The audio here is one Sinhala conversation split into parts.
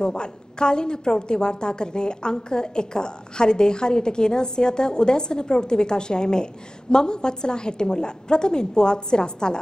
අයිබෝවන් කාලීන ප්‍රවෘත්ති වාර්තාකරණයේ අංක එක. හරිදේ හරියට කියන සියත උදෑසන ප්‍රවෘත්ති විකාශයයි මේ. මම වත්සලා හෙට්ටිමුල්ල ප්‍රථමෙන් පුවත් සිරස්තල.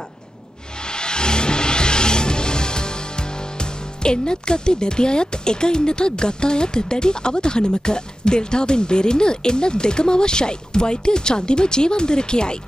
එන්නත් ගත්තේ නැති අයත් එක ඉන්නතත් ගත්ත අයත් දැඩි අවධානමක. ඩෙල්ටාවෙන් බේරෙන්න එන්නත් දෙකම අවශ්‍යයි. වෛද්‍ය චන්දිම ජීවන්දරකයයි.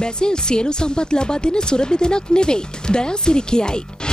බැසෙල් සියලු සම්පත් ලබා දෙන සුරබිදනක් නෙවෙයි. දයාසිරි කියයි.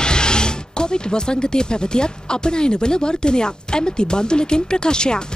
කොවිඩ් වසංගතය පැවතියත් අපනයනවල වර්ධනයක් ඇමති බන්දුලගෙන් ප්‍රකාශයක්.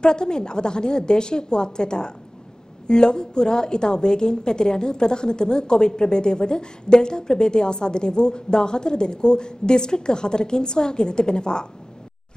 ප්‍රථමෙන් අවධානය දේශය පුවත් වෙත. ලොව පුරා ඉතා වේගෙන් පැතිර යන ප්‍රධානතම කොවිඩ් ප්‍රභේදය වන ඩෙල්ටා ප්‍රභේදය ආසාදනය වූ දාහතර දෙනෙකු දිස්ත්‍රික්ක හතරකින් සොයාගෙන තිබෙනවා.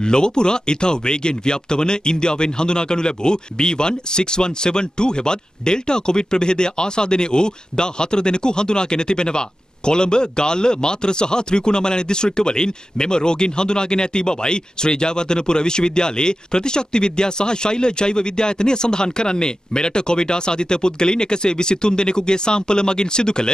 ලොවපුරා ඉතා වේගෙන් ව්‍යාප්ත වන ඉන්දියාවෙන් හඳුනාගනු ලැබූ B1672 හෙවත් ඩෙල්ටා කොවිඩ් ප්‍රභේදය ආසාදනය වූ දා හතර දෙනෙකු හඳුනාගෙන තිබෙනවා. කොළඹ ගාල්ල මාත්‍ර සහ ත්‍රිකුණමලන දිස්ත්‍රික්කවලින් මෙම රෝගීන් හඳුනාගෙන ඇති බවයි ශ්‍රී ජයවර්ධනපුර විශ්වවිද්‍යාලයේ ප්‍රතිශක්ති විද්‍යා සහ ශෛල ජෛව විද්‍යායතනය සඳහන් කරන්නේ. මෙරට කොවිඩ් ආසාදිත පුද්ගලයින් එකසේ විසිතුන් දෙනෙකුගේ සාම්පල මගින් සිදු කළ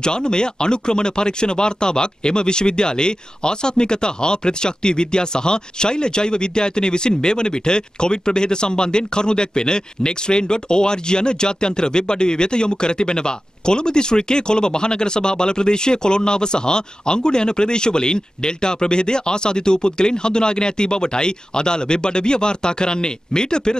ජානමය අනුක්‍රමණ පරීක්ෂණ වාර්තාවක් එම විශ්වවිද්‍යාලයේ ආසාත්මිකතා හා ප්‍රතිශක්ති විද්‍යා සහ ශෛල ජෛව විද්‍යායතනය විසින් මේ වන විට කොවිඩ් ප්‍රභේද සම්බන්ධයෙන් කරුණු දැක්වෙන nextrain.org යන ජාත්‍යන්තර වෙබ් අඩවි වෙත යොමු කර තිබෙනවා. කොළඹ දිස්ත්‍රික්කයේ කොළඹ මහනගර සභා බල ප්‍රදේශයේ කොළොන්නාව සහ අංගුල යන ප්‍රදේශවලින් ඩෙල්ටා ප්‍රභේදය ආසාදිත වූ පුද්ගලයන් හඳුනාගෙන ඇති බවටයි අදාළ වෙබ් අඩවිය වාර්තා කරන්නේ. මීට පෙර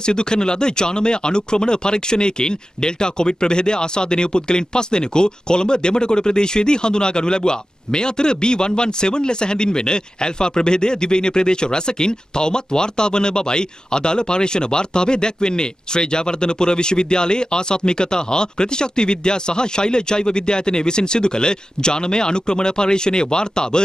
සිදු කරන ලද ජානමය අනුක්‍රමණ පරීක්ෂණයකින් ඩෙල්ටා කොවිඩ් ප්‍රභේදය ආසාදනය වූ පුද්ගලයන් පස් දෙනෙකු කොළඹ දෙමඩගොඩ ප්‍රදේශයේදී හඳුනාගනු ලැබුවා. මේ අතර B117 ලෙස හැඳින්වෙන ඇල්ෆා ප්‍රභේදය දිවයින ප්‍රදේශ රැසකින් තවමත් වාර්තා වන බවයි අදාළ පර්යේෂණ වාර්තාවේ දැක්වෙන්නේ. ශ්‍රී ජයවර්ධනපුර විශ්වවිද්‍යාලයේ ආසාත්මිකතා හා ප්‍රතිශක්ති විද්‍යා සහ ශෛල ජෛව විද්‍යායතනය විසින් සිදු කළ ජානමය අනුක්‍රමණ පර්යේෂණයේ වාර්තාව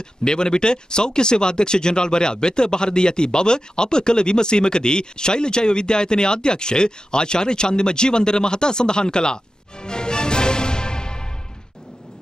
මෙවන විට සෞඛ්‍ය සේවා අධ්‍යක්ෂ ජෙනරාල්වරයා වෙත බහර දී ඇති බව අප කළ විමසීමකදී ශෛල ජෛව විද්‍යායතනයේ අධ්‍යක්ෂ ආචාර්ය චන්දිම ජීවන්දර මහතා සඳහන් කළා.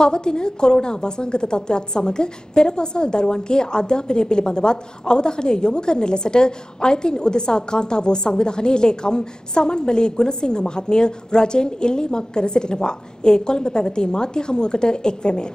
පවතින කොරෝනා වසංගත තත්ත්වයක් සමග පෙරපසල් දරුවන්ගේ අධ්‍යාපනය පිළිබඳවත් අවධානය යොමු කරන ලෙසට අයිතින් උදෙසා කාන්තාවෝ සංවිධානයේ ලේකම් සමන්බලී ගුණසිංහ මහත්මිය රජයෙන් ඉල්ලීමක් කර සිටිනවා. ඒ කොළඹ පැවති මාධ්‍ය හමුවකට එක්වෙමෙන්.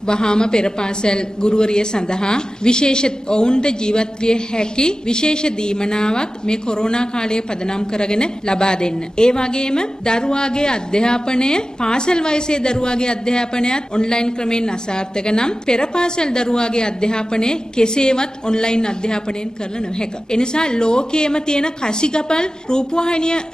වහාම පෙරපාසල් ගුරුවරිය සඳහා විශේෂ ඔවුන්ට ජීවත් විය හැකි විශේෂ දීමනාවක් මේ කොරෝනා කාලය පදනම් කරගෙන ලබා දෙන්න. ඒ වගේම දරුවාගේ අධ්‍යාපනය පාසල් වයසේ දරුවාගේ අධ්‍යාපනයත් ඔන්ලයින් ක්‍රමෙන් අසාර්ථක නම් පෙරපාසල් දරුවාගේ අධ්‍යාපනය කෙසේවත් ඔන්ලයින් අධ්‍යාපනයෙන් කරලා නොහැක. එනිසා ලෝකයේම තියෙන කසිගපල් රූපවාහිනිය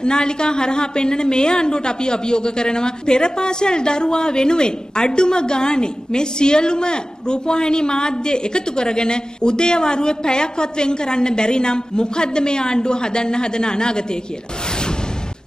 නාලිකා හරහා පෙන්වන මේ ආණ්ඩුවට අපි අභියෝග කරනවා පෙරපාසල් දරුවා වෙනුවෙන් අඩුම ගානේ මේ සියලුම රූපවාහිනී මාධ්‍ය එකතු කරගෙන උදේවරුවේ පැයක්වත් වෙන් කරන්න බැරි නම් මොකද්ද මේ ආණ්ඩුව හදන්න හදන අනාගතය කියලා.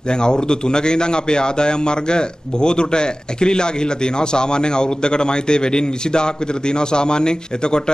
දැන් අවුරුදු 3ක ඉඳන් අපේ ආදායම් මාර්ග බොහෝ දුරට ඇකිලිලා ගිහිල්ලා තියෙනවා. සාමාන්‍යයෙන් අවුරුද්දකට මහිතේ වෙඩින් 20000ක් විතර තියෙනවා සාමාන්‍යයෙන්. එතකොට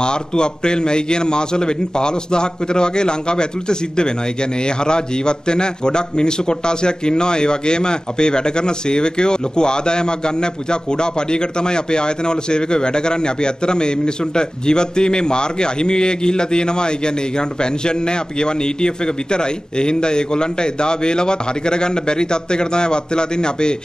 මාර්තු අප්‍රේල් මැයි කියන මාසවල වෙඩින් 15000ක් විතර වගේ ලංකාවේ ඇතුළත සිද්ධ වෙනවා. ඒ කියන්නේ ඒ හරහා ජීවත් වෙන ගොඩක් මිනිස්සු කොට්ටාසයක් ඉන්නවා. ඒ වගේම අපේ වැඩ කරන සේවකයෝ ලොකු ආදායමක් ගන්න පුජා කුඩා පඩියකට තමයි අපේ ආයතනවල සේවකයෝ වැඩ කරන්නේ. අපි ඇත්තටම මේ මිනිස්සුන්ට ජීවත් වීමේ මාර්ගය අහිමි වෙ ගිහිල්ලා තියෙනවා. ඒ කියන්නේ ඒගොල්ලන්ට පෙන්ෂන් නැහැ. අපි ගෙවන්නේ ETF එක විතරයි. ඒ හින්දා ඒගොල්ලන්ට එදා වේලව තවත් හරි කරගන්න බැරි තත්යකට තමයි වත් වෙලා තින්නේ. අපේ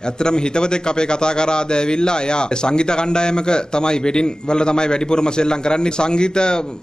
ඇත්තටම හිතවතෙක් අපේ කතා කරාද ඇවිල්ලා එයා සංගීත කණ්ඩායමක තමයි වෙඩින් වල තමයි වැඩිපුරම සෙල්ලම් කරන්නේ. සංගීත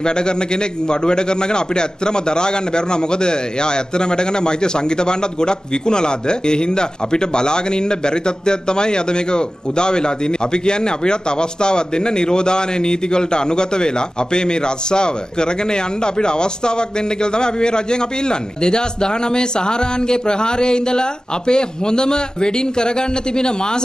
වැඩ කරන කෙනෙක් වඩු වැඩ කරන කෙනා අපිට ඇත්තටම දරා ගන්න බැරුණා. මොකද එයා ඇත්තටම වැඩ කරන මහිත සංගීත භාණ්ඩත් ගොඩක් විකුණලාද? ඒ හින්දා අපිට බලාගෙන ඉන්න බැරි තත්ත්වයක් තමයි අද මේක උදා වෙලා තින්නේ. අපි කියන්නේ අපිටත් අවස්ථාවක් දෙන්න නිරෝධාන නීති වලට අනුගත වෙලා අපේ මේ රස්සාව කරගෙන යන්න අපිට අවස්ථාවක් දෙන්න කියලා තමයි අපි මේ රජයෙන් අපි ඉල්ලන්නේ. 2019 සහරාන්ගේ ප්‍රහාර ආහාරයේ ඉඳලා අපේ හොඳම වෙඩින් කරගන්න තිබෙන මාස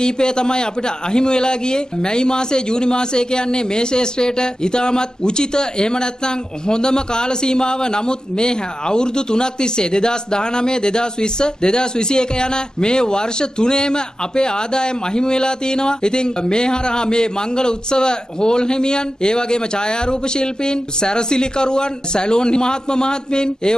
කීපය තමයි අපිට අහිමි වෙලා ගියේ. මැයි මාසයේ ජූනි මාසයේ කියන්නේ මේ ශේෂ්ත්‍රයට ඊටමත් උචිත එහෙම නැත්නම් හොඳම කාල සීමාව. නමුත් මේ අවුරුදු 3ක් තිස්සේ 2019 2020 2021 යන මේ වර්ෂ තුනේම අපේ ආදායම් අහිමි වෙලා තිනවා. ඉතින් මේ හරහා මේ මංගල උත්සව හෝල් හිමියන්, ඒ වගේම ඡායාරූප ශිල්පීන්, සැරසිලිකරුවන්, සැලෝන් මහත්ම මහත්මීන්, ඒ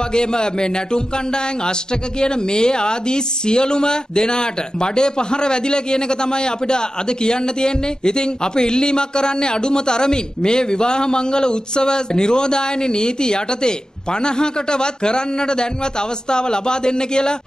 වගේම මේ නැටුම් කණ්ඩායම් අෂ්ටක කියන මේ ඒ ආදී සියලුම දෙනාට බඩේ පහර වැදිලා කියන එක තමයි අපිට අද කියන්න තියෙන්නේ. ඉතින් අපි ඉල්ලීමක් කරන්නේ අඩුම තරමින් මේ විවාහ මංගල උත්සව නිරෝධායන නීති යටතේ 50කටවත් කරන්නට දැන්වත් අවස්ථාව ලබා දෙන්න කියලා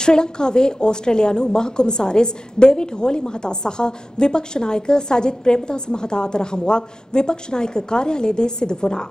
ශ්‍රී ලංකාවේ ඕස්ට්‍රේලියානු මහකොමසාරිස් ඩේවිඩ් හෝලි මහතා සහ විපක්ෂ නායක සජිත් ප්‍රේමදාස මහතා අතර හමුවක් විපක්ෂ නායක කාර්යාලයේදී සිදු වුණා.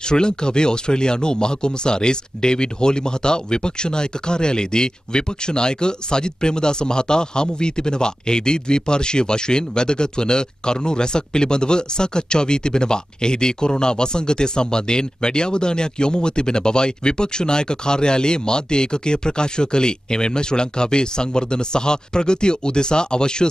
ශ්‍රී ලංකාවේ ඔස්ට්‍රේලියානු මහකොමසාරේස් ඩේවිඩ් හෝලි මහතා විපක්ෂනායක කාර්යාලයේදී විපක්ෂනායක සජිත් ප්‍රේමදාස මහතා හමු වී තිබෙනවා. එහිදී ද්විපාර්ශීය වශයෙන් වැදගත් වන කරුණු රැසක් පිළිබඳව සාකච්ඡා වී තිබෙනවා. එහිදී කොරෝනා වසංගතය සම්බන්ධයෙන් වැඩි අවධානයක් යොමුව තිබෙන බවයි විපක්ෂනායක කාර්යාලයේ මාධ්‍ය ඒකකය ප්‍රකාශ කළේ. එමෙන්ම ශ්‍රී ලංකාවේ සංවර්ධන සහ ප්‍රගතිය උදෙසා අවශ්‍ය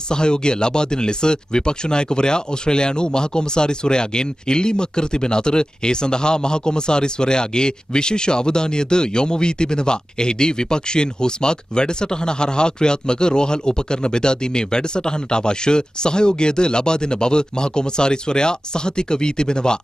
සහයෝගය ලබා දෙන ලෙස විපක්ෂනායකවරයා ඔස්ට්‍රේලියානු මහකොමසාරිස්වරයාගෙන් ඉල්ලීමක් කර තිබෙන අතර ඒ සඳහා මහකොමසාරිස්වරයාගේ විශේෂ අවධානයද යොමු වී තිබෙනවා. එහිදී විපක්ෂයෙන් හුස්මක් වැඩසටහන හරහා ක්‍රියාත්මක රෝහල් උපකරණ බෙදාදීමේ වැඩසටහනට අවශ්‍ය සහයෝගයද ලබා දෙන බව මහකොමසාරිස්වරයා සහතික වී තිබෙනවා.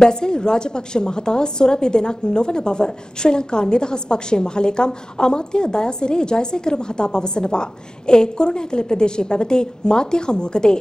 බැසිල් රාජපක්ෂ මහතා සුරබි දෙනක් නොවන බව ශ්‍රී ලංකා නිදහස් පක්ෂයේ මහලේකම් අමාත්‍ය දයාසිරි ජයසේකර මහතා පවසනවා. ඒ කුරුණෑගල ප්‍රදේශයේ පැවති මාධ්‍ය හමුවකදී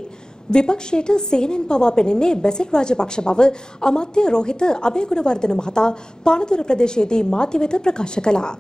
විපක්ෂයට සේනෙන් පවා පෙනෙන්නේ බැසිල් රාජපක්ෂ බව අමාත්‍ය රෝහිත අබේගුණවර්ධන මහතා පානදුර ප්‍රදේශයේදී මාධ්‍ය වෙත ප්‍රකාශ කළා.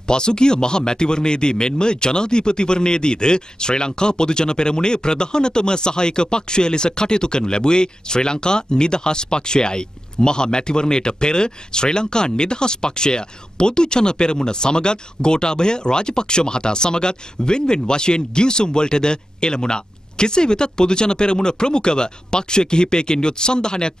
පසුගිය මහ මැතිවරණයේදී මෙන්ම ජනාධීපතිවරණයේදීද ශ්‍රී ලංකා පොදුජන පෙරමුණේ ප්‍රධානතම සහයක පක්ෂය ලෙස කටයුතු කරනු ලැබුවේ ශ්‍රී ලංකා නිදහස් පක්ෂයයි. මහ මැතිවරණයට පෙර ශ්‍රී ලංකා නිදහස් පක්ෂය පොදුජන පෙරමුණ සමගත් ගෝටාභය රාජපක්ෂ මහතා සමගත් වෙන්වෙන් වශයෙන් ගිවසුම් වලටද එළමුණා. කෙසේ වෙතත් පොදුජන පෙරමුණ ප්‍රමුඛව පක්ෂ කිහිපයකින් යොත් සඳහනයක්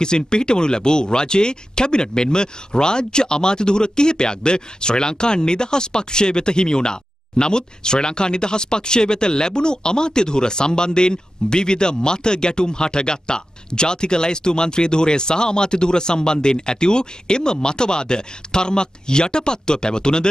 විසින් පිහිටවනු ලැබූ රජයේ කැබිනට් මෙන්ම රාජ්‍ය අමාත්‍යදුර කිහිපයක්ද ශ්‍රී ලංකා නිදහස් පක්ෂය වෙත හිමි වුණා. නමුත් ශ්‍රී ලංකා නිදහස් පක්ෂය වෙත ලැබුණු අමාත්‍යදුර සම්බන්ධයෙන් විවිධ මත ගැටුම් හටගත්තා. ජාතික ලයිස්තු මන්ත්‍රී දුරේ සහ අමාත්‍යදුර සම්බන්ධයෙන් ඇති වූ එම මතවාද තරමක් යටපත්ව පැවතුනද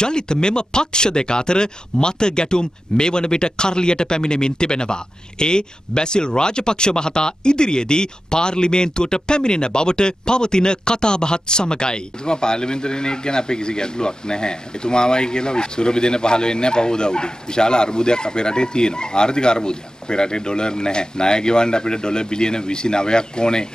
යළිත් මෙම පක්ෂ දෙක අතර මත ගැටුම් මේ වන විට කරලියට පැමිණෙමින් තිබෙනවා. ඒ බැසිල් රාජපක්ෂ මහතා ඉදිරියේදී පාර්ලිමේන්තුවට පැමිණෙන බවට පවතින කතාබහත් සමගයි. එතුමා පාර්ලිමේන්තුවරණයක් ගැන අපේ කිසි ගැටලුවක් නැහැ. එතුමාමයි කියලා සුරබි දෙන පහළ වෙන්නේ නැහැ පහෝදා උදේ. විශාල අර්බුදයක් අපේ රටේ තියෙනවා. ආර්ථික අර්බුදයක්. අපේ රටේ ඩොලර් නැහැ. ණය ගෙවන්න අපිට ඩොලර් බිලියන 29ක් ඕනේ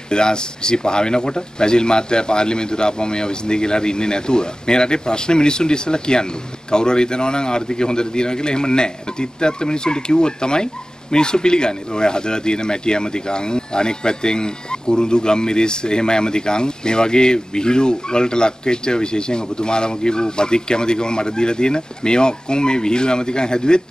2025 වෙනකොට. බ්‍රැසිල් මාත්‍යා පාර්ලිමේන්තුවට ආපුවම මේවා විසඳේ කියලා හරි ඉන්නේ නැතුව මේ රටේ ප්‍රශ්න මිනිස්සුන්ට ඉස්සලා කියන්න ඕනේ. කවුරු හරි හිතනවා නම් ආර්ථිකය හොඳට තියෙනවා කියලා එහෙම නැහැ. තිත්ත ඇත්ත මිනිස්සුන්ට කිව්වොත් තමයි මිනිස්සු පිළිගන්නේ. ඔය හදලා තියෙන මැටි ඇමතිකම් අනෙක් පැත්තෙන් කුරුඳු ගම්මිරිස් එහෙම ඇමතිකම් මේ වගේ විහිළු වලට ලක් වෙච්ච විශේෂයෙන් ඔබතුමාලම කියපු බතික් ඇමතිකම මට දීලා තියෙන මේවා ඔක්කොම මේ විහිළු ඇමතිකම් හැදුවෙත්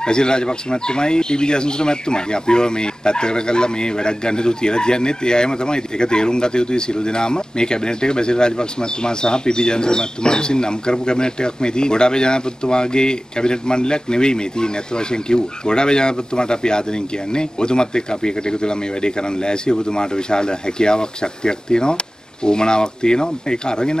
රජිල් රාජපක්ෂ මැතිතුමයි ටීබී ජයසුන්දර මැතිතුමයි. අපිව මේ පැත්තකට කරලා මේ වැඩක් ගන්න දු තියලා තියන්නේත් ඒ අයම තමයි. ඒක තේරුම් ගත යුතුයි සියලු දෙනාම. මේ කැබිනට් එක බැසිල් රාජපක්ෂ මැතිතුමා සහ පීපී ජයසුන්දර මැතිතුමා විසින් නම් කරපු කැබිනට් එකක් මේ තියෙන්නේ. ගොඩාබේ ජනාධිපතිතුමාගේ කැබිනට් මණ්ඩලයක් නෙවෙයි මේ තියෙන්නේ. අත් වශයෙන් කිව්වොත්. ගොඩාබේ ජනාධිපතිතුමාට අපි ආදරෙන් කියන්නේ ඔබතුමත් එක්ක අපි එකට එකතු වෙලා මේ වැඩේ කරන්න ලෑස්ති. ඔබතුමාට විශාල හැකියාවක් ශක්තියක් තියෙනවා. ඌමනාවක් තියෙනවා. ඒක අරගෙන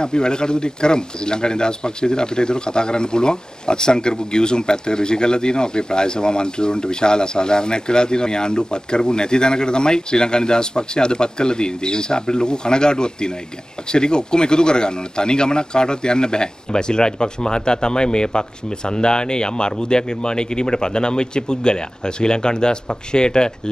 අපි වැඩ කටයුතු ටික කරමු. ශ්‍රී ලංකා නිදහස් පක්ෂය විදිහට අපිට ඒතර කතා කරන්න පුළුවන්. අත්සන් කරපු ගිවිසුම් පැත්තකට විසි කරලා තියෙනවා. අපේ ප්‍රාය සභා මන්ත්‍රීවරුන්ට විශාල අසාධාරණයක් වෙලා තියෙනවා. මේ ආණ්ඩුව පත් කරපු නැති තැනකට තමයි ශ්‍රී ලංකා නිදහස් පක්ෂය අද පත් කරලා තියෙන්නේ. ඒ නිසා අපිට ලොකු කනගාටුවක් තියෙනවා ඒක ගැන. පක්ෂ ටික ඔක්කොම එකතු කරගන්න ඕනේ. තනි ගමනක් කාටවත් යන්න බෑ. බැසිල් රාජපක්ෂ මහතා තමයි මේ පක්ෂ මේ සන්ධානයේ යම් අර්බුදයක් නිර්මාණය කිරීමට ප්‍රධානම වෙච්ච පුද්ගලයා. ශ්‍රී ලංකා නිදහස් පක්ෂයට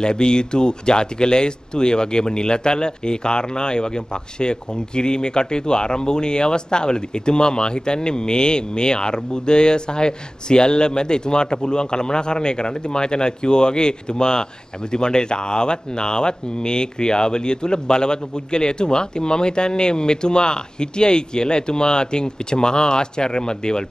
ලැබිය යුතු ජාතික ලැයිස්තු ඒ වගේම නිලතල ඒ කාරණා ඒ වගේම පක්ෂය කොන්කිරීමේ කටයුතු ආරම්භ වුණේ ඒ අවස්ථාවලදී. එතුමා මා හිතන්නේ මේ මේ අර්බුදය සහ සියල්ල මැද එතුමාට පුළුවන් කළමනාකරණය කරන්න. ඉතින් මා හිතනවා කිව්වා වගේ එතුමා ඇමති මණ්ඩලයට ආවත් නාවත් මේ ක්‍රියාවලිය තුල බලවත්ම පුද්ගලයා එතුමා. ඉතින් මම හිතන්නේ මෙතුමා හිටියයි කියලා එතුමා ඉතින් පිට මහා ආශ්චර්යමත් දේවල්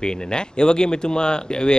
පේන්නේ නැහැ. ඒ වගේම එතුමා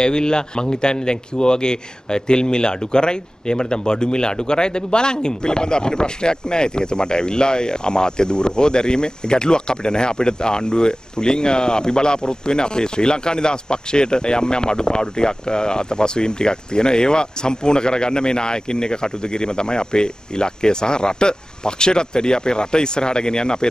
ඇවිල්ලා මං හිතන්නේ දැන් කිව්වා වගේ තෙල් මිල අඩු කරයිද? එහෙම නැත්නම් බඩු මිල අඩු කරයිද අපි බලන් ඉමු. පිළිබඳ අපිට ප්‍රශ්නයක් නැහැ. ඉතින් එතුමාට ඇවිල්ලා අමාත්‍ය දූර හෝ දැරීමේ ගැටලුවක් ගැටලුවක් අපිට නැහැ. අපිට ආණ්ඩුව තුලින් අපි බලාපොරොත්තු වෙන අපේ ශ්‍රී ලංකා නිදහස් පක්ෂයට යම් යම් අඩුපාඩු ටිකක් අතපසුවීම් ටිකක් තියෙන ඒවා සම්පූර්ණ කරගන්න මේ නායකින් එක කටයුතු කිරීම තමයි අපේ ඉලක්කය සහ රට පක්ෂයටත් වැඩිය අපේ රට ඉස්සරහට ගෙනියන්න අපේ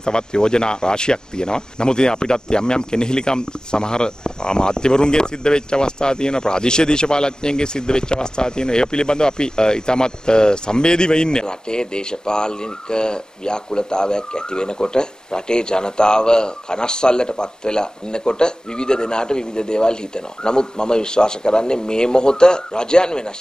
තවත් යෝජනා රාශියක් තියෙනවා. නමුත් ඉතින් අපිටත් යම් යම් කෙනෙහිලිකම් සමහර අමාත්‍යවරුන්ගේ සිද්ධ වෙච්ච අවස්ථා තියෙනවා. ප්‍රාදේශීය දේශපාලඥයන්ගේ සිද්ධ වෙච්ච අවස්ථා තියෙනවා. ඒ පිළිබඳව අපි ඉතාමත් සම්වේදීව ඉන්නේ. රටේ දේශපාලනික ව්‍යාකූලතාවයක් ඇති වෙනකොට රටේ ජනතාව කනස්සල්ලට පත් වෙලා ඉන්නකොට විවිධ දෙනාට විවිධ දේවල් හිතනවා. නමුත් මම විශ්වාස කරන්නේ මේ මොහොත රජයන් වෙනස්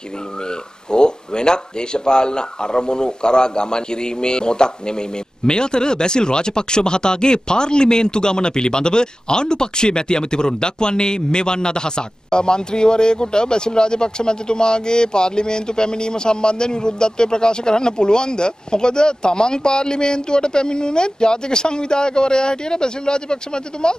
කිරීමේ හෝ වෙනත් දේශපාලන අරමුණු කරා ගමන් කිරීමේ මොහොතක් නෙමෙයි මේ මේ අතර බැසිල් රාජපක්ෂ මහතාගේ පාර්ලිමේන්තු ගමන පිළිබඳව ආණ්ඩු පක්ෂයේ මැති ඇමතිවරුන් දක්වන්නේ මෙවන් අදහසක්. මන්ත්‍රීවරයෙකුට බැසිල් රාජපක්ෂ මැතිතුමාගේ පාර්ලිමේන්තු පැමිණීම සම්බන්ධයෙන් විරුද්ධත්වය ප්‍රකාශ කරන්න පුළුවන්ද? මොකද තමන් පාර්ලිමේන්තුවට පැමිණුනේ ජාතික සංවිධායකවරයා හැටියට බැසිල් රාජපක්ෂ මැතිතුමා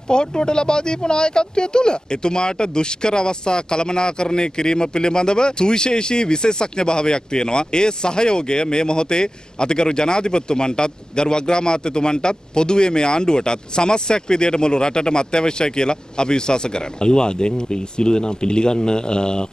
පොහොට්ටුවට ලබා දීපු නායකත්වය තුල එතුමාට දුෂ්කර අවස්ථා කළමනාකරණය කිරීම පිළිබඳව සුවිශේෂී විශේෂඥ භාවයක් තියෙනවා. ඒ සහයෝගය මේ මොහොතේ අතිකරු ජනාධිපතිතුමන්ටත් ගරු අග්‍රාමාත්‍යතුමන්ටත් පොදුවේ මේ ආණ්ඩුවටත් සමස්යක් විදියට මුළු රටටම අත්‍යවශ්‍යයි කියලා අපි විශ්වාස කරනවා. අවිවාදෙන් සියලු දෙනා පිළිගන්න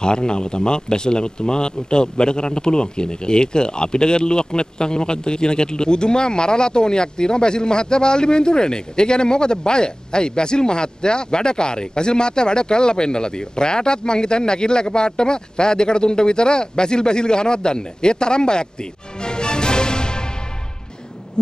කාරණාව තමා බැසල් ඇමතුමාට වැඩ කරන්න පුළුවන් කියන එක. ඒක අපිට ගැටලුවක් නැත්නම් මොකද්ද කියන ගැටලුව? පුදුම මරලතෝනියක් තියෙනවා බැසිල් මහත්තයා පාර්ලිමේන්තුවට එන එක. ඒ කියන්නේ මොකද බය? ඇයි බැසිල් මහත්තයා වැඩකාරයෙක්. බැසිල් මහත්තයා වැඩ කළා පෙන්නලා තියෙනවා. රැයටත් මං හිතන්නේ නැගිටලා එකපාරටම රැය දෙකට තුනට විතර බැසිල් බැසිල් ගහනවත් දන්නේ නැහැ. ඒ තරම් බයක් තියෙනවා.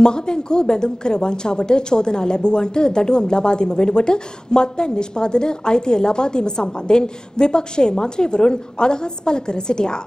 මහබැංකුව බැඳුම් කර වංචාවට චෝදනා ලැබුවන්ට දඩුවම් ලබාදීම වෙනුවට මත්පැන් නිෂ්පාදන අයිතිය ලබාදීම සම්බන්ධයෙන් විපක්ෂයේ මන්ත්‍රීවරුන් අදහස් පළ කර සිටියා.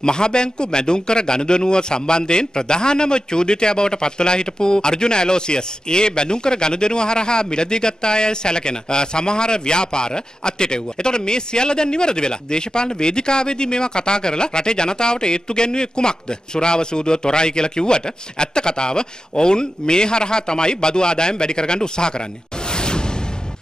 මහබැංකු මැදුම් කර ගනුදනුව සම්බන්ධයෙන් ප්‍රධානම චෝදිතයා බවට පත්වලා හිටපු අර්ජුන ඇලෝසියස් ඒ බැඳුම් කර ගනුදනුව හරහා මිලදී ගත්තා අය සැලකෙන සමහර ව්‍යාපාර අත්‍යටෙව්වා. එතකොට මේ සියල්ල දැන් නිවැරදි වෙලා. දේශපාලන වේදිකාවේදී මේවා කතා කරලා රටේ ජනතාවට ඒත්තු ගැන්වුවේ කුමක්ද? සුරාව සූදුව තොරයි කියලා කිව්වට ඇත්ත කතාව ඔවුන් මේ හරහා තමයි බදු ආදායම් වැඩි කරගන්න උත්සාහ කරන්නේ.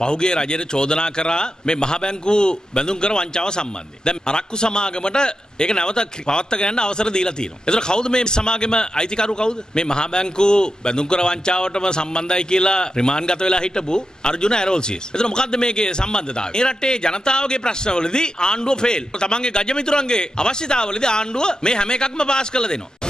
පහුගේ රජයට චෝදනා කරා මේ මහ බැංකු බැඳුම් කර වංචාව සම්බන්ධයෙන්. දැන් අරක්කු සමාගමට ඒක නැවත පවත්ත ගන්න අවසර දීලා තියෙනවා. ඒතර කවුද මේ සමාගම අයිතිකරු කවුද? මේ මහ බැංකු බැඳුම් කර වංචාවටම සම්බන්ධයි කියලා රිමාන්ඩ් ගත වෙලා හිටපු අර්ජුන ඇරෝල්සියස්. ඒතර මොකද්ද මේකේ සම්බන්ධතාවය? මේ රටේ ජනතාවගේ ප්‍රශ්නවලදී ආණ්ඩුව ෆේල්. තමන්ගේ ගජමිතුරන්ගේ අවශ්‍යතාවවලදී ආණ්ඩුව මේ හැම එකක්ම පාස් කරලා දෙනවා.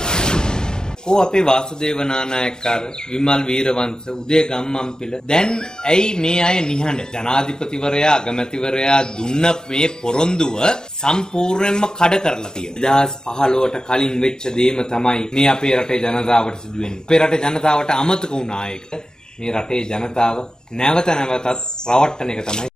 කෝ අපේ වාසුදේව නානායක්කාර විමල් වීරවංශ උදේ ගම්මන්පිල. දැන් ඇයි මේ අය නිහඬ? ජනාධිපතිවරයා අගමැතිවරයා දුන්න මේ පොරොන්දුව සම්පූර්ණයෙන්ම කඩ කරලා තියෙනවා. 2015ට කලින් වෙච්ච දේම තමයි මේ අපේ රටේ ජනතාවට සිදු වෙන්නේ අපේ රටේ ජනතාවට අමතක වුණා ඒක. මේ රටේ ජනතාව නැවත නැවතත් රවට්ටන එක තමයි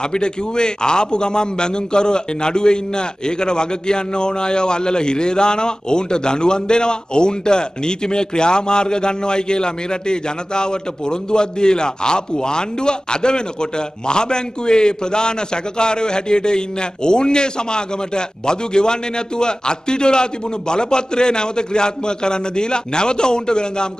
අපිට කිව්වේ ආපු ගමන් බැඳුම් කර නඩුවේ ඉන්න ඒකට වග කියන්න ඕන අය අල්ලලා හිරේ දානවා ඔවුන්ට දඬුවම් දෙනවා ඔවුන්ට නීතිමය ක්‍රියාමාර්ග ගන්නවයි කියලා මේ රටේ ජනතාවට පොරොන්දුවක් දීලා ආපු ආණ්ඩුව අද වෙනකොට මහ බැංකුවේ ප්‍රධාන සැකකාරයෝ හැටියට ඉන්න ඔවුන්ගේ සමාගමට බදු ගෙවන්නේ නැතුව අත්හිටලා තිබුණු බලපත්‍රය නැවත ක්‍රියාත්මක කරන්න දීලා නැවත ඔවුන්ට වෙළඳාම්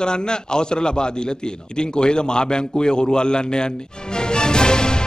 කරන්න අවසර ලබා දීලා තියෙනවා. ඉතින් කොහෙද මහ බැංකුවේ හොරු අල්ලන්න යන්නේ?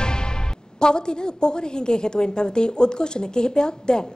පවතින පොහොර හිඟේ හේතුවෙන් පැවති උද්ඝෝෂණ කිහිපයක් දැන්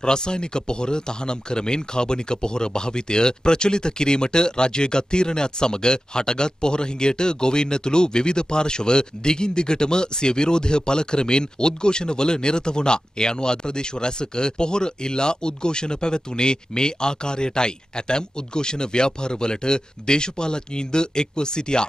රසායනික පොහොර තහනම් කරමින් කාබනික පොහොර භාවිතය ප්‍රචලිත කිරීමට රජයගත් තීරණයත් සමග හටගත් පොහොර හිඟයට ගොවින්න තුළු විවිධ පාර්ශව දිගින් දිගටම සිය විරෝධය පළ කරමින් උද්ඝෝෂණවල නිරත වුණා. ඒ අනුව ප්‍රදේශ රැසක පොහොර ඉල්ලා උද්ඝෝෂණ පැවැතුනේ මේ ආකාරයටයි. ඇතැම් උද්ඝෝෂණ ව්‍යාපාරවලට දේශපාලඥයින්ද එක්ව සිටියා.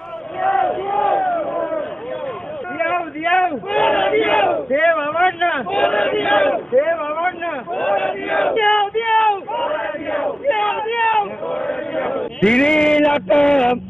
දිවිලට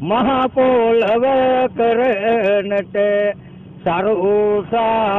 මහ පොළව කරනට සරුසාර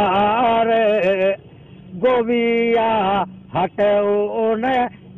ගොවියා හට ඕන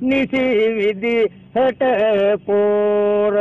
නිසි විදිහට පෝර.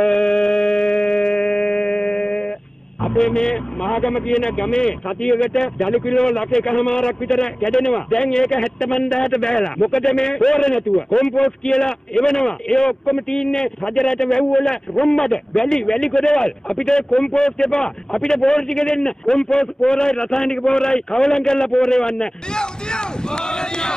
අපේ මේ මහගම කියන ගමේ සතියකට දළු කිලෝ ලක්ෂ එකහමාරක් විතර කැඩෙනවා. දැන් ඒක 75000ට බෑලා. මොකද මේ පෝර නැතුව කොම්පෝස්ට් කියලා එවනවා. ඒ ඔක්කොම තියන්නේ රජරට වැව්වල රොම්මඩ වැලි වැලි කොටවල්. අපිට කොම්පෝස්ට් එපා. අපිට පෝර ටික දෙන්න. කොම්පෝස්ට් පෝරයි රසායනික පෝරයි කවලම් කරලා පෝර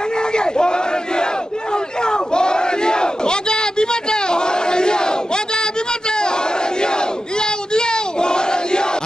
එවන්න. අර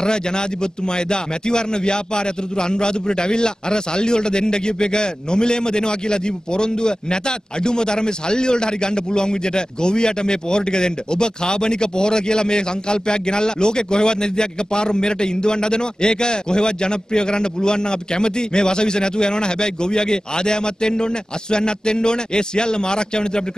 අර ජනාධිපතිතුමා එදා මැතිවරණ ව්‍යාපාර අතරතුර අනුරාධපුරට ඇවිල්ලා අර සල්ලි වලට දෙන්න කියපු එක නොමිලේම දෙනවා කියලා දීපු පොරොන්දුව නැතත් අඩුම තරමේ සල්ලි වලට හරි ගන්න පුළුවන් විදිහට ගොවියට මේ පොහොර ටික දෙන්න. ඔබ කාබනික පොහොර කියලා මේ සංකල්පයක් ගෙනල්ලා ලෝකේ කොහෙවත් නැති දෙයක් එකපාරම මෙරට ඉන්දුවන්න හදනවා. ඒක කොහෙවත් ජනප්‍රිය කරන්න පුළුවන් නම් අපි කැමති. මේ වසවිස නැතුව යනවනම් හැබැයි ගොවියගේ ආදායමත් එන්න ඕනේ, අස්වැන්නත් එන්න ඕනේ. ඒ සියල්ලම ආරක්ෂා වෙන විදිහට අපිට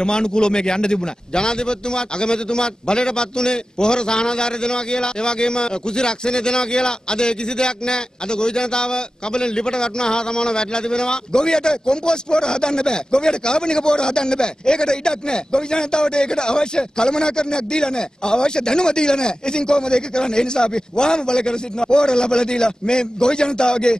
ක්‍රමානුකූලව මේක යන්න තිබුණා. ජනාධිපතිතුමාත් අගමැතිතුමාත් බලයටපත් උනේ පොහොර සහනාධාරය දෙනවා කියලා ඒ වගේම කුසි රක්ෂණය දෙනවා කියලා අද කිසි දෙයක් නැහැ. අද ගොවි ජනතාව කබලෙන් ලිපට වැටුණා හා සමානව වැටලා තිබෙනවා. ගොවියට කොම්පෝස්ට් පොහොර හදන්න බෑ. ගොවියට කාබනික පොහොර හදන්න බෑ. ඒකට ඉඩක් නැහැ. ගොවි ජනතාවට ඒකට අවශ්‍ය කළමනාකරණයක් දීලා නැහැ. අවශ්‍ය දැනුම දීලා නැහැ. ඉතින් කොහොමද ඒක කරන්නේ? ඒ නිසා අපි වහාම බල කර සිටිනවා. පොහොර ලබලා දීලා මේ ගොවි ජනතාවගේ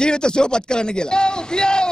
ජීවිත සුවපත් කරන්න කියලා.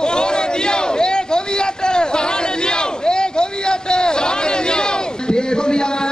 පොහොර දියෝ ඒ ගොවියට සහන දියෝ ඒ ගොවියට සහන දියෝ ඒ ගොවියාට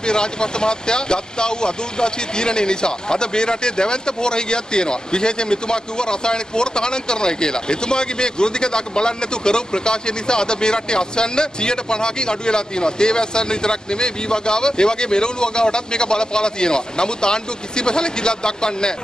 ගෝඨාභය රාජපක්ෂ මහත්තයා ගත්තා වූ අදූරදාසී තීරණය නිසා අද මේ රටේ දැවැන්ත පොහොර හිගයක් තියෙනවා. විශේෂයෙන් මෙතුමා කිව්වා රසායනික පොහොර තහනම් කරනවා කියලා. එතුමාගේ මේ ගුරුදික දක බලන්න නැතුව කරපු ප්‍රකාශය නිසා අද මේ රටේ අස්වැන්න 150කින් අඩු වෙලා තියෙනවා. තේවැස්සන්න විතරක් නෙමෙයි වී වගාව, ඒ වගේ මෙරවුළු වගාවටත් මේක බලපාලා තියෙනවා. නමුත් ආණ්ඩුව කිසිම සැලකිල්ලක් දක්වන්නේ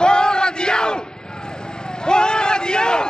පොහොර දියෝ පොහොර දියෝ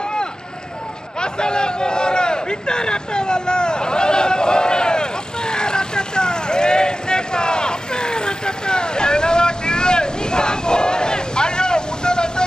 අසල පොහොර පිට රටවල අසල පොහොර අපේ රටට එන්න එපා අපේ රටට එනවා කිව්වේ නිකම් පොහොර අයියෝ උඩට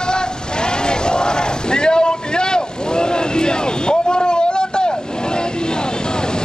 දියෝ දියෝ පොහොර දියෝ කොබුරු වලට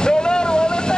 ඩොලර් වලට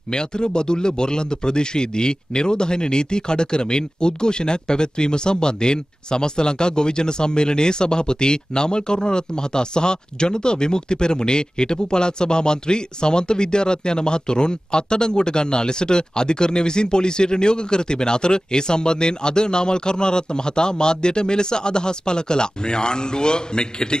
මේ අතර බදුල්ල බොරලන්ද ප්‍රදේශයේදී නිරෝධහන නීති කඩ කරමින් උද්ඝෝෂණයක් පැවැත්වීම සම්බන්ධයෙන් සමස්ත ලංකා ගොවිජන සම්මේලනයේ සභාපති නාමල් කරුණාරත්න මහතා සහ ජනතා විමුක්ති පෙරමුණේ හිටපු පළාත් සභා මන්ත්‍රී සමන්ත විද්‍යාරත්න යන මහත්වරුන් අත්අඩංගුවට ගන්නා ලෙසට අධිකරණය විසින් පොලිසියට නියෝග කර තිබෙන අතර ඒ සම්බන්ධයෙන් අද නාමල් කරුණාරත්න මහතා මාධ්‍යයට මෙලෙස අදහස් පළ කළා. මේ ආණ්ඩුව මේ කෙටි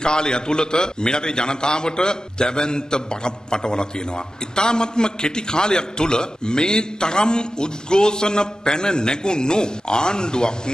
කාලය ඇතුළත මෙරටේ ජනතාවට දැවැන්ත බරක් පටවලා තියෙනවා. ඉතාමත්ම කෙටි කාලයක් තුළ මේ තරම් උද්ඝෝෂණ පැන නැගුණු ආණ්ඩුවක්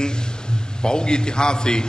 පෞගී ඉතිහාසයේ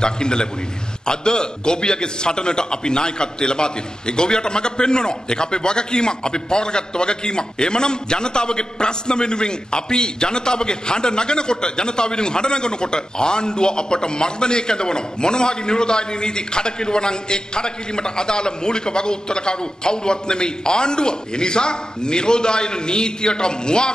දකින්න ලැබුණේ නෑ. අද ගොබියගේ සටනට අපි නායකත්වය ලබා දෙනවා. ඒ ගොවියට මඟ පෙන්වනවා. ඒක අපේ වගකීමක්. අපි පවරගත්ත වගකීමක්. එමනම් ජනතාවගේ ප්‍රශ්න වෙනුවෙන් අපි ජනතාවගේ හඬ නගනකොට ජනතාව වෙනුවෙන් හඬ නගනකොට ආණ්ඩුව අපට මර්ධනය කැදවනවා. මොනවා වගේ නිරෝධායන නීති කඩකිරුවා නම් ඒ කඩකිරීමට අදාළ මූලික වග උත්තරකාරු කවුරුවත් නෙමෙයි ආණ්ඩුව. ඒ නිසා නිරෝධායන නීතියට මුවා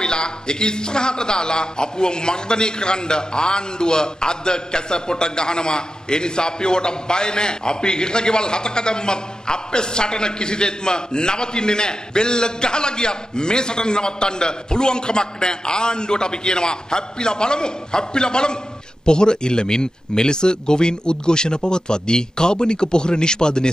වෙලා ඒක ඉස්සරහට දාලා අපුව මර්ධනය කරන්න ආණ්ඩුව අද කැසපොට ගහනවා. ඒ නිසා අපි ඕට බය නෑ. අපි හිටගෙවල් හතක දැම්මත් අපේ සටන කිසිදෙත්ම නවතින්නේ නෑ. බෙල්ල ගහලා ගියත් මේ සටන නවත්තන්න පුළුවන් කමක් නෑ. ආණ්ඩුවට අපි කියනවා හැප්පිලා බලමු. හැප්පිලා බලමු. පොහොර ඉල්ලමින් මෙලෙස ගොවීන් උද්ඝෝෂණ පවත්වද්දී කාබනික පොහොර නිෂ්පාදනය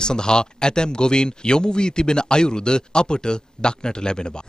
සඳහා ඇතැම් ගොවීන් යොමු වී තිබෙන අයුරුද අපට දක්නට ලැබෙනවා.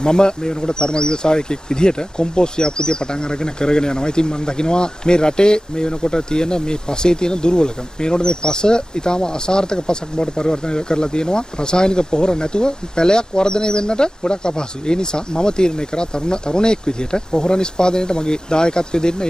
මම මේ වෙනකොට තරුණ ව්‍යවසායකයෙක් විදිහට කොම්පෝස්ට් ව්‍යාපෘතිය පටන් අරගෙන කරගෙන යනවා. ඉතින් මම දකිනවා මේ රටේ මේ වෙනකොට තියෙන මේ පසේ තියෙන දුර්වලකම්. මේ වෙනකොට මේ පස ඊටාම අසාර්ථක පසක් බවට පරිවර්තනය කරලා තියෙනවා. රසායනික පොහොර නැතුව පැලයක් වර්ධනය වෙන්නට ගොඩක් අපහසුයි. ඒ නිසා මම තීරණය කරා තරුණ තරුණයෙක් විදිහට පොහොර නිෂ්පාදනයට මගේ දායකත්වය දෙන්න.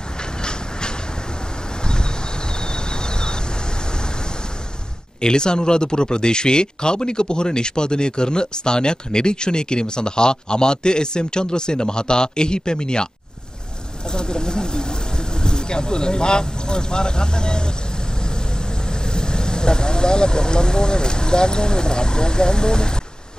එලෙස අනුරාධපුර ප්‍රදේශයේ කාබනික පොහොර නිෂ්පාදනය කරන ස්ථානයක් නිරීක්ෂණය කිරීම සඳහා අමාත්‍ය එස්.එම්. චන්ද්‍රසේන මහතා එහි පැමිණියා.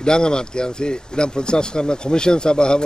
ඉඩම් අමාත්‍යංශයේ ඉඩම් ප්‍රතිසංස්කරණ කොමිෂන් සභාව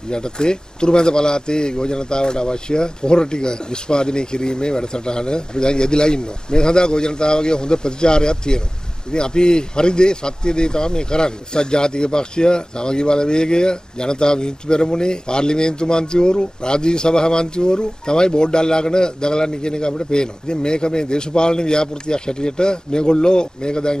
යටතේ උතුරුමැද පළාතේ යෝජනතාවට අවශ්‍ය පොහොර ටික නිෂ්පාදනය කිරීමේ වැඩසටහන අපි දැන් යෙදලා ඉන්නවා. මේ සඳහා යෝජනතාවගේ හොඳ ප්‍රතිචාරයක් තියෙනවා. ඉතින් අපි හරිදේ සත්‍ය දේ තමයි මේ කරන්නේ. එක්සත් ජාතික පක්ෂය, සමගි බලවේගය, ජනතා විමුක්ති පෙරමුණේ පාර්ලිමේන්තු මන්ත්‍රීවරු, රාජ්‍ය සභා මන්ත්‍රීවරු තමයි බෝඩ් අල්ලාගෙන දඟලන්නේ කියන එක අපිට පේනවා. ඉතින් මේක මේ දේශපාලන ව්‍යාපෘතියක් හැටියට මේගොල්ලෝ මේක දැන්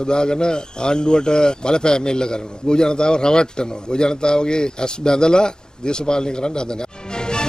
යොදාගෙන ආණ්ඩුවට බලපෑම් එල්ල කරනවා. ගෝ ජනතාව රවට්ටනවා. ගෝ ජනතාවගේ ඇස් බැඳලා දේශපාලනය කරන්න හදනවා.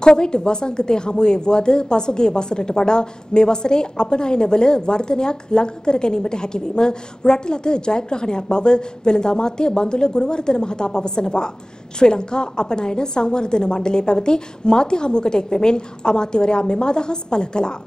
කොවිඩ් වසංගතය හමුවේ වුවද පසුගිය වසරට වඩා මේ වසරේ අපනයනවල වර්ධනයක් ළඟා කර ගැනීමට හැකිවීම රටලත ජයග්‍රහණයක් බව වෙළඳ අමාත්‍ය බන්දුල ගුණවර්ධන මහතා පවසනවා. ශ්‍රී ලංකා අපනයන සංවර්ධන මණ්ඩලයේ පැවති මාධ්‍ය හමුවකට එක්වෙමින් අමාත්‍යවරයා මෙම අදහස් පළ කළා.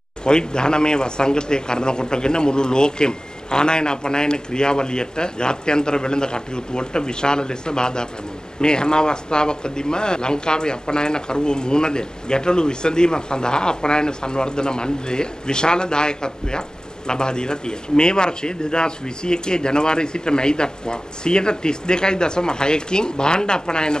කොයිඩ් දහනමේ වසංගතය කරන කොටගෙන මුළු ලෝකෙම ආනයන අපනයන ක්‍රියාවලියට ජාත්‍යන්තර වෙළඳ කටයුතු වලට විශාල ලෙස බාධා පැමිණි. මේ හැම අවස්ථාවකදීම ලංකාවේ අපනයන කරුවෝ මුහුණ දෙන ගැටලු විසඳීම සඳහා අපනයන සංවර්ධන මණ්ඩලය විශාල දායකත්වයක් ලබා දීලා තියෙනවා. මේ වර්ෂයේ 2021 ජනවාරි සිට මැයි දක්වා 32.6කින් භාණ්ඩ අපනයන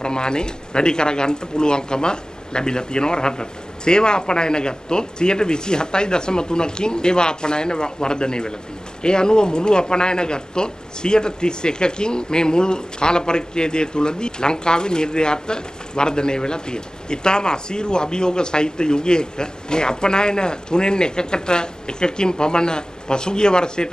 ප්‍රමාණය වැඩි කරගන්න පුළුවන්කම ලැබිලා තියෙනවා රටට. සේවා අපනයන ගත්තොත් 127.3කින් ඒවා අපනයන වර්ධනය වෙලා තියෙනවා. ඒ අනුව මුළු අපනයන ගත්තොත් 131කින් මේ මුල් කාල පරිච්ඡේදය තුලදී ලංකාවේ නිර්යාත වර්ධනය වෙලා තියෙනවා. ඊටම අසීරු අභියෝග සහිත යුගයක මේ අපනයන තුනෙන් එකකට එකකින් පමණ පසුගිය වර්ෂයට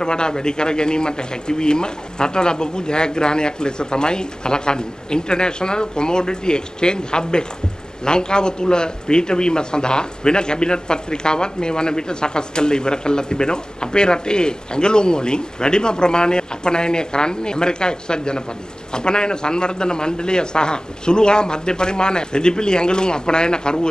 වඩා වැඩි කර ගැනීමට හැකිවීම රට ලැබපු ජයග්‍රහණයක් ලෙස තමයි කලකන්නේ. ඉන්ටර්නැෂනල් කොමෝඩිටි එක්ස්චේන්ජ් හබ් එක ලංකාව තුල පිහිටවීම සඳහා වෙන කැබිනට් පත්‍රිකාවක් මේ වන විට සකස් කරලා ඉවර කරලා තිබෙනවා. අපේ රටේ ඇඟලුම් වලින් වැඩිම ප්‍රමාණය අපනයනය කරන්නේ ඇමරිකා එක්සත් ජනපදයේ. අපනයන සංවර්ධන මණ්ඩලය සහ සුළු හා මධ්‍ය පරිමාණ රෙදිපිලි ඇඟලුම් අපනයන කරුවෝ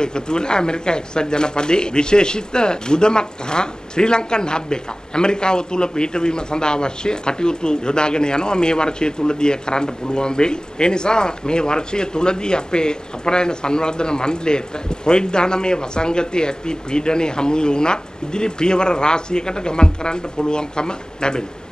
එකතු වෙලා ඇමරිකා එක්සත් ජනපදයේ විශේෂිත ගුදමක් හා ශ්‍රී ලංකන් හබ් එක ඇමරිකාව තුල පිහිටවීම සඳහා අවශ්‍ය කටයුතු යොදාගෙන යනවා මේ වර්ෂය තුලදී කරන්න පුළුවන් වෙයි. ඒ නිසා මේ වර්ෂය තුලදී අපේ අපනයන සංවර්ධන මණ්ඩලයට කොවිඩ් 19 වසංගතයේ ඇති පීඩනයේ හමු වුණත් ඉදිරි පියවර රාශියකට ගමන් කරන්න පුළුවන්කම ලැබෙනවා.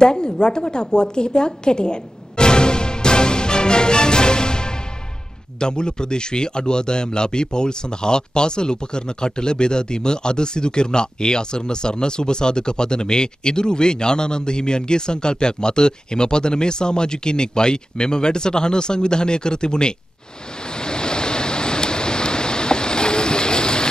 දැන් රටවටා පුවත් කිහිපයක් කෙටියෙන්. දඹුල ප්‍රදේශයේ අඩු ආදායම්ලාභී පවුල් සඳහා පාසල් උපකරණ කට්ටල බෙදාදීම අද සිදු කෙරුණා. ඒ අසරණ සරණ සුබසාධක පදනමේ ඉදිරුවේ ඥානානන්ද හිමියන්ගේ සංකල්පයක් මත එම පදනමේ සමාජිකින් එක්වයි මෙම වැඩසටහන සංවිධානය කර තිබුණේ.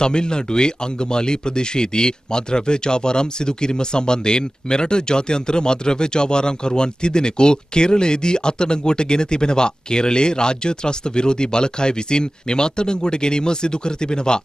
තමිල්නාඩුවේ අංගමාලි ප්‍රදේශයේදී මද්‍රව්‍ය ජාවාරම් සිදු කිරීම සම්බන්ධයෙන් මෙරට ජාත්‍යන්තර මද්‍රව්‍ය ජාවාරම්කරුවන් තිදෙනෙකු කේරළයේදී අත්අඩංගුවට ගෙන තිබෙනවා. කේරළයේ රාජ්‍ය ත්‍රස්ත විරෝධී බලකාය විසින් මෙම අත්අඩංගුවට ගැනීම සිදු කර තිබෙනවා.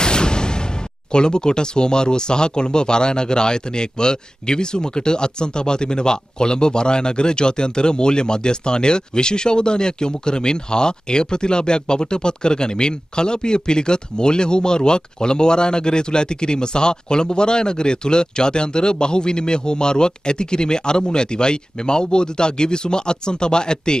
කොළඹ කොටස් හෝමාරුව සහ කොළඹ වරායනගර ආයතනයෙක්ව ගිවිසුමකට අත්සන් තබා තිබෙනවා. කොළඹ වරායනගර ජාත්‍යන්තර මූල්‍ය මධ්‍යස්ථානය විශේෂ අවධානයක් යොමු කරමින් හා එය ප්‍රතිලාභයක් බවට පත් කරගනිමින් කලාපීය පිළිගත් මූල්‍ය හෝමාරුවක් කොළඹ වරායනගරය තුළ ඇති කිරීම සහ කොළඹ වරායනගරය තුළ ජාත්‍යන්තර බහු විනිමය හෝමාරුවක් ඇති කිරීමේ අරමුණු ඇතිවයි මෙම අවබෝධතා ගිවිසුම අත්සන් තබා ඇත්තේ.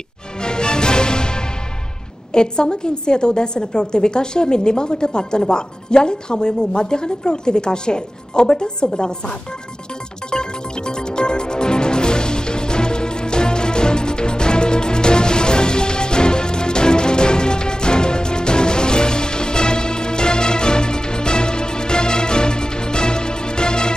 එත් සමගින් සියත උදැසන ප්‍රවෘත්ති විකාශය මෙන් නිමවට පත්වනවා. යළිත් හමුවමු මධ්‍යහන ප්‍රවෘත්ති විකාශයෙන්. ඔබට සුබ දවසක්.